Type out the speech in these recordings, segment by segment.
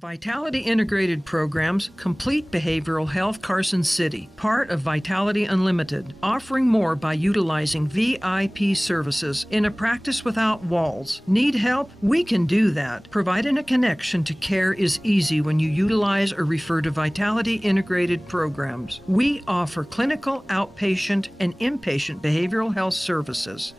Vitality Integrated Programs Complete Behavioral Health Carson City, part of Vitality Unlimited, offering more by utilizing VIP services in a practice without walls. Need help? We can do that. Providing a connection to care is easy when you utilize or refer to Vitality Integrated Programs. We offer clinical, outpatient, and inpatient behavioral health services,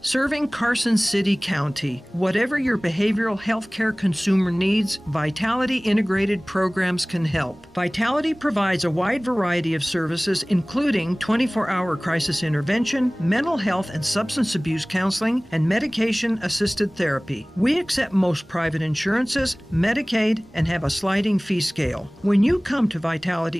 serving Carson City County. Whatever your behavioral health care consumer needs, Vitality Integrated integrated programs can help. Vitality provides a wide variety of services, including 24 hour crisis intervention, mental health and substance abuse counseling, and medication assisted therapy. We accept most private insurances, Medicaid, and have a sliding fee scale. When you come to Vitality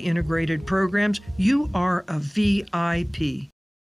Integrated Programs, you are a VIP.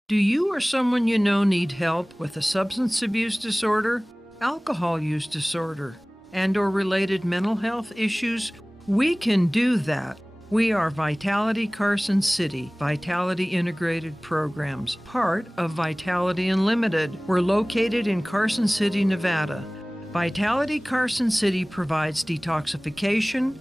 Do you or someone you know need help with a substance abuse disorder, alcohol use disorder, and or related mental health issues, we can do that. We are Vitality Carson City, Vitality Integrated Programs, part of Vitality Unlimited. We're located in Carson City, Nevada. Vitality Carson City provides detoxification,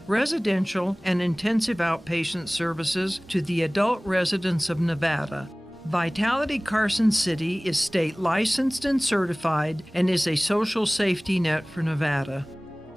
residential, and intensive outpatient services to the adult residents of Nevada. Vitality Carson City is state licensed and certified and is a social safety net for Nevada.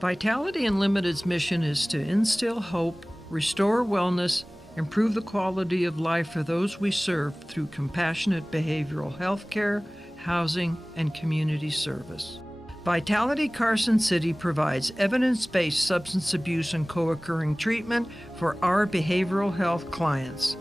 Vitality Unlimited's mission is to instill hope, restore wellness, improve the quality of life for those we serve through compassionate behavioral health care, housing, and community service. Vitality Carson City provides evidence based substance abuse and co occurring treatment for our behavioral health clients.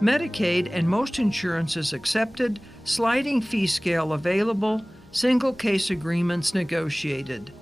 Medicaid and most insurances accepted, sliding fee scale available, single case agreements negotiated.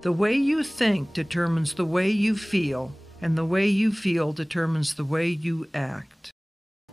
The way you think determines the way you feel, and the way you feel determines the way you act.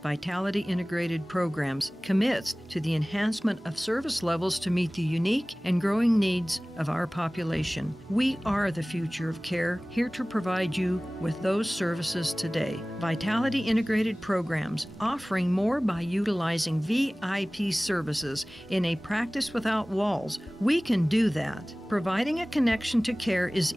Vitality Integrated Programs commits to the enhancement of service levels to meet the unique and growing needs of our population. We are the future of care, here to provide you with those services today. Vitality Integrated Programs, offering more by utilizing VIP services in a practice without walls. We can do that. Providing a connection to care is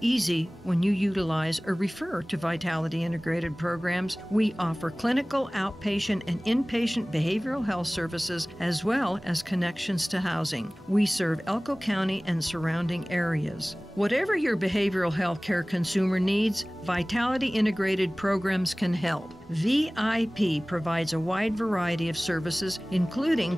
easy when you utilize or refer to Vitality Integrated Programs. We offer clinical, outpatient, and inpatient behavioral health services as well as connections to housing. We serve Elko County and surrounding areas. Whatever your behavioral health care consumer needs, Vitality Integrated Programs can help. VIP provides a wide variety of services, including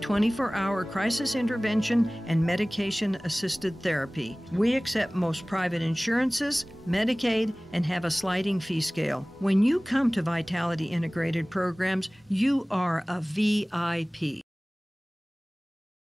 24 hour crisis intervention and medication assisted therapy. We accept most private insurances, Medicaid, and have a sliding fee scale. When you come to Vitality Integrated Programs, you are a VIP.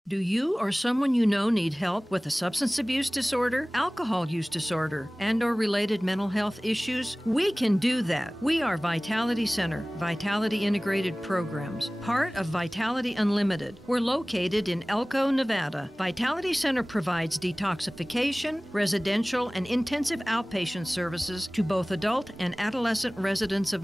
Do you or someone you know need help with a substance abuse disorder, alcohol use disorder, and or related mental health issues? We can do that. We are Vitality Center, Vitality Integrated Programs, part of Vitality Unlimited. We're located in Elko, Nevada. Vitality Center provides detoxification, residential, and intensive outpatient services to both adult and adolescent residents of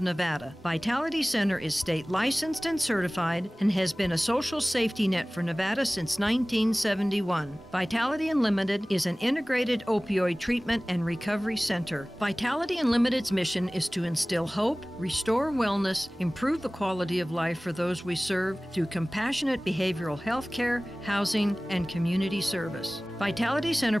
Nevada. Vitality Center is state licensed and certified and has been a social safety net for Nevada since 1971. Vitality Unlimited is an integrated opioid treatment and recovery center. Vitality Unlimited's mission is to instill hope, restore wellness, improve the quality of life for those we serve through compassionate behavioral health care, housing, and community service. Vitality Center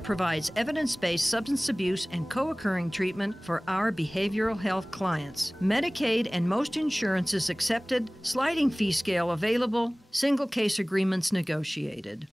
provides evidence based substance abuse and co occurring treatment for our behavioral health clients. Medicaid and most insurances accepted, sliding fee scale available, single case agreements negotiated needed.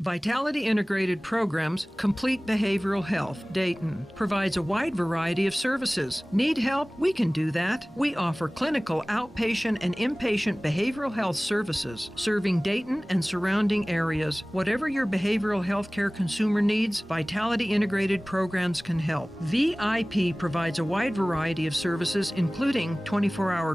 Vitality Integrated Programs Complete Behavioral Health, Dayton, provides a wide variety of services. Need help? We can do that. We offer clinical, outpatient, and inpatient behavioral health services, serving Dayton and surrounding areas. Whatever your behavioral health care consumer needs, Vitality Integrated Programs can help. VIP provides a wide variety of services, including 24 hour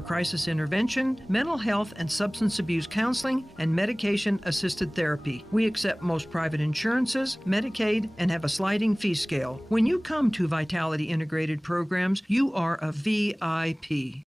crisis intervention, mental health and substance abuse counseling, and medication assisted therapy. We accept most private insurances, Medicaid, and have a sliding fee scale. When you come to Vitality Integrated Programs, you are a VIP.